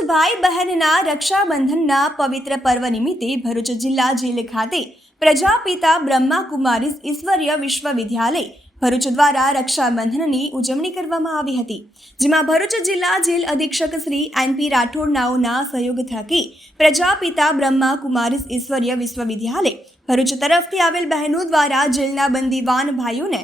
ભાઈ બહેનના રક્ષાબંધનના પવિત્ર પર્વ નિમિત્તે ભરૂચ જિલ્લા જેલ ખાતે પ્રજાપિતા બ્રહ્માકુમારીઝ ઈશ્વરીય વિશ્વવિદ્યાલય ભરૂચ દ્વારા રક્ષાબંધનની ઉજવણી કરવામાં આવી હતી, જેમાં ભરૂચ જિલ્લા જેલ અધિક્ષક શ્રી એનપી રાઠોડનાઓના સહયોગ થકી પ્રજાપિતા બ્રહ્માકુમારીઝ ઈશ્વરીય વિશ્વવિદ્યાલય ભરૂચ તરફથી આવેલ બહેનો દ્વારા જેલના બંદીવાન ભાઈઓને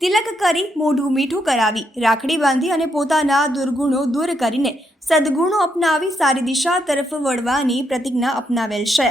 તિલક કરી મોઢું મીઠું કરાવી, રાખડી બાંધી અને પોતાના દુર્ગુણો દૂર કરીને સદગુણો અપનાવી સારી દિશા તરફ વળવાની પ્રતિજ્ઞા અપનાવેલ છે.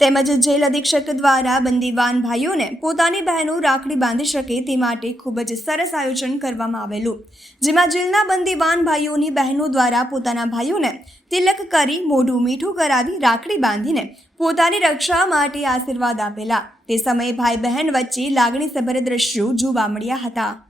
તેમજ જેલ અધિક્ષક દ્વારા બંદીવાન ભાઈઓને પોતાની બહેનો રાખડી બાંધી શકે તે માટે ખૂબ જ સરસ આયોજન કરવામાં આવેલું. જેમાં જેલના બંદીવાન ભાઈઓની બહેનો દ્વારા પોતાના ભાઈઓને તિલક કરી મોઢું મીઠું કરાવી રાખડી બાંધીને પોતાની રક્ષા માટે આશીર્વાદ આપેલા. તે સમયે ભાઈ બહેન વચ્ચે લાગણીસભર દ્રશ્યો જોવા મળ્યા હતા.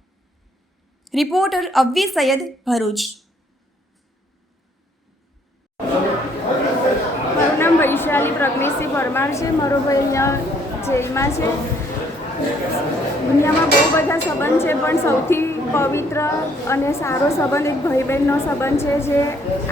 રિપોર્ટર અવ્વી સૈયદ, ભરૂચ. મારું નામ વૈશાલી પ્રજ્ઞેશસિંહ પરમાર છે. મારો ભાઈ અહીંયા જેલમાં છે. દુનિયામાં બહુ બધા સંબંધ છે, પણ સૌથી પવિત્ર અને સારો સંબંધ એક ભાઈ બહેનનો સંબંધ છે, જે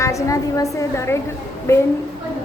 આજના દિવસે દરેક બેન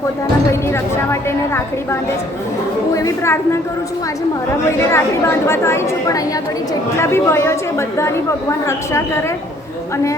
પોતાના ભાઈની રક્ષા માટેને રાખડી બાંધે છે. હું એવી પ્રાર્થના કરું છું આજે મારા ભાઈને રાખડી બાંધવા તો આવી છું, પણ અહીંયા આગળ જેટલા બી ભાઈઓ છે, બધાની ભગવાન રક્ષા કરે અને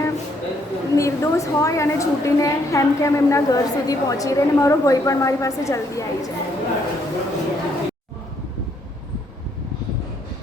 નિર્દોષ હોય અને છૂટીને હેમ કેમ એમના ઘર સુધી પહોંચી રહે અને મારો ભાઈ પણ મારી પાસે જલ્દી આવી જાય.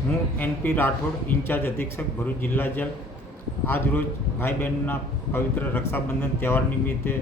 હું એનપી રાઠોડ, ઇન્ચાર્જ અધિક્ષક ભરૂચ જિલ્લા જેલ. આજરોજ ભાઈ બહેનના પવિત્ર રક્ષાબંધન તહેવાર નિમિત્તે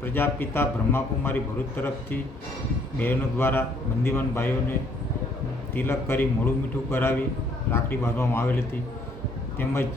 પ્રજાપિતા બ્રહ્માકુમારી ભરૂચ તરફથી બહેનો દ્વારા બંદીવાન ભાઈઓને તિલક કરી મોડું મીઠું કરાવી રાખડી બાંધવામાં આવેલ હતી. તેમજ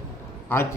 આજ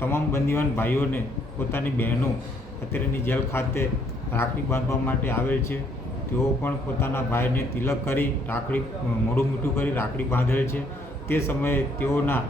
તમામ બંદીવાન ભાઈઓને પોતાની બહેનો અત્યારેની જેલ ખાતે રાખડી બાંધવા માટે આવેલ છે. તેઓ પણ પોતાના ભાઈને તિલક કરી રાખડી મોડું મીઠું કરી રાખડી બાંધેલ છે. તે સમયે તેઓના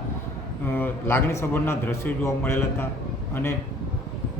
લાગણી સંબંધના દ્રશ્યો જોવા મળેલ હતા અને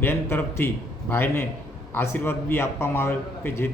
બેન તરફથી ભાઈને આશીર્વાદ બી આપવામાં આવેલ કે જે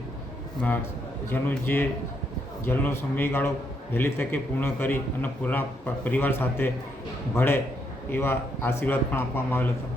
જેનો જે જેલનો સમયગાળો વહેલી તકે પૂર્ણ કરી અને પૂરા પરિવાર સાથે ભળે એવા આશીર્વાદ પણ આપવામાં આવેલ હતા.